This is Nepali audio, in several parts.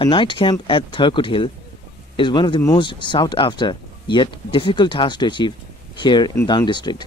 A night camp at Thurkut Hill is one of the most sought after yet difficult tasks to achieve here in Dang district.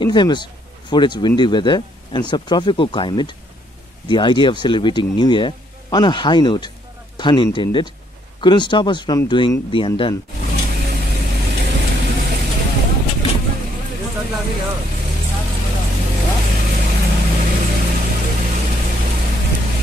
Infamous for its windy weather and subtropical climate, the idea of celebrating New Year on a high note, pun intended, couldn't stop us from doing the undone.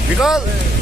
Nicole!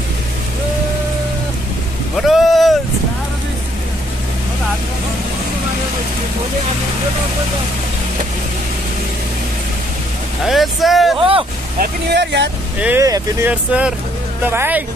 Sir! Happy new year यार। A happy new year sir! तो भाई।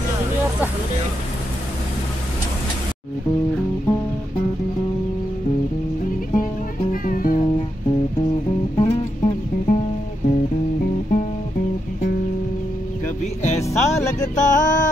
कभी ऐसा लगता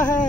है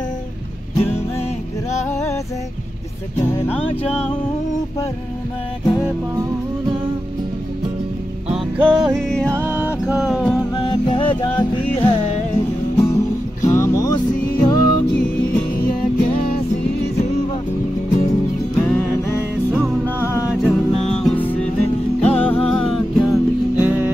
दिल में राज है, जिसे कहना चाहूँ, पर मैं कह पाऊँ ना आँखों ही आँखों में कह जाती है खामोशी खामोशियों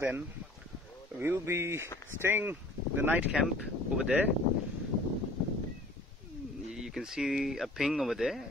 Then, we'll be staying the night camp over there. You can see a ping over there.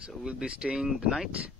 So we'll be staying the night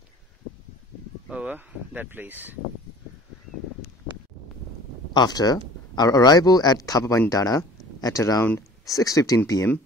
over that place. After our arrival at Thapapandana at around 6:15 p.m.,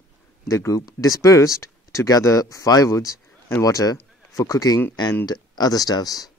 the group dispersed to gather firewoods and water for cooking and other stuffs.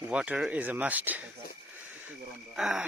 Water is a must. Ah.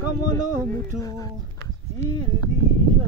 कमलो मुटु चिरिदियो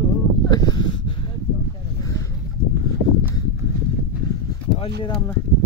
अहिले राम्रो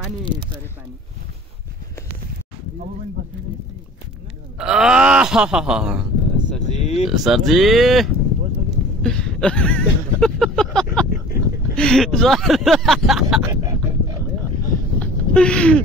पानी सरे पानी। अब पनि बस्नु सरजी।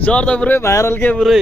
सर त पुरै भाइरल के पुरै।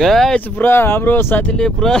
गाइस पुरा हाम्रो साथीले पुरा।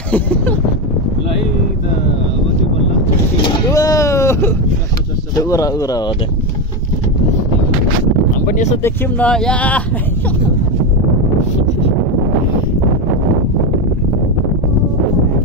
उरा उरा हो त हामी पनि यसो देखियौँ न या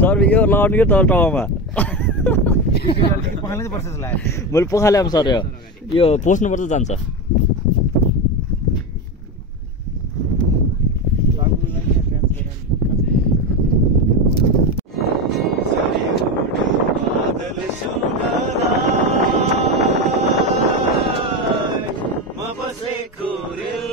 सर यो लगाउने कि तल टाउमा मैले पोखाले आम सर यो यो पोस्नुपर्छ जान्छ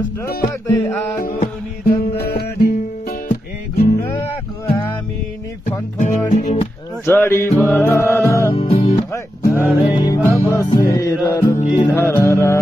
पाक्दै आगो नि जन्दनी ए घुम्न आएको हामी नि फनफनी डाँडैमा बसेर रुकी धररा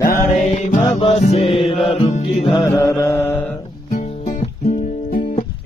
डाँडैमा बसेर रुकी धररा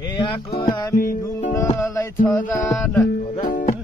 ए आएको हामी घुम्नलाई छजना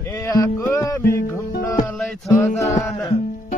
ए आएको हामी घुम्नलाई या त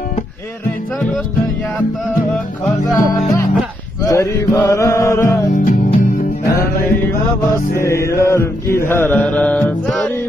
डाँडैमा बसेर रुकी धररा जरी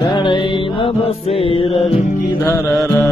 डाँडैमा बसेर रुकी धररा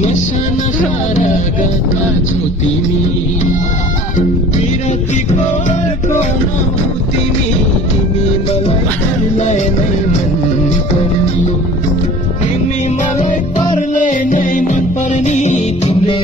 मसान गएका छौ तिमी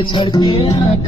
छड़के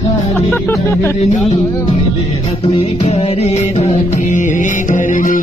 खाली करनी अपने करे रखे करनी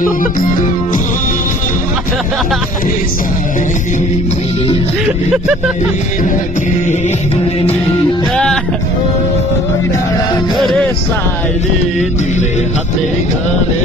करे दिले हथे करे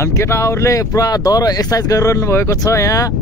हामी केटाहरूले पुरा दह्रो एक्सर्साइज गरिरहनु भएको छ यहाँ।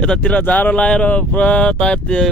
यतातिर जाडो लगाएर पुरा ता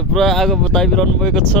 पुरा आगो तापिरहनु भएको छ।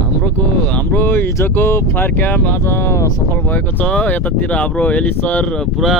हाम्रोको हाम्रो हिजोको फायर क्याम्प आज सफल भएको छ। यतातिर हाम्रो एली सर पुरा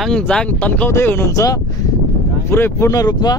आङ जाङ तन्काउँदै हुनुहुन्छ। पुरै पूर्ण रूपमा।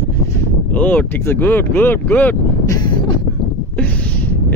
हो ठिक छ। Good good good.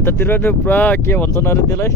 यतातिर नि पुरा के भन्छन् अरे त्यसलाई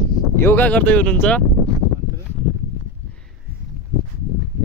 योगा गर्दै हुनुहुन्छ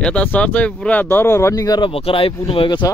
यता सर चाहिँ पुरा डह्रो रनिङ गरेर भर्खर आइपुग्नु भएको छ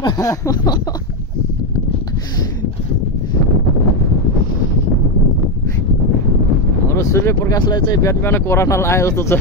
हाम्रो सूर्य प्रकाशलाई चाहिँ बिहान बिहान कोरोना आए जस्तो छ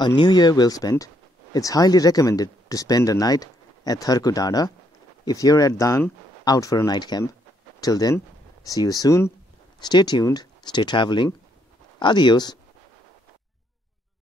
A new year well spent. It's highly recommended to spend a night at Tharkudada if you're at Dang out for a night camp. Till then, see you soon. Stay tuned, stay traveling. Adios.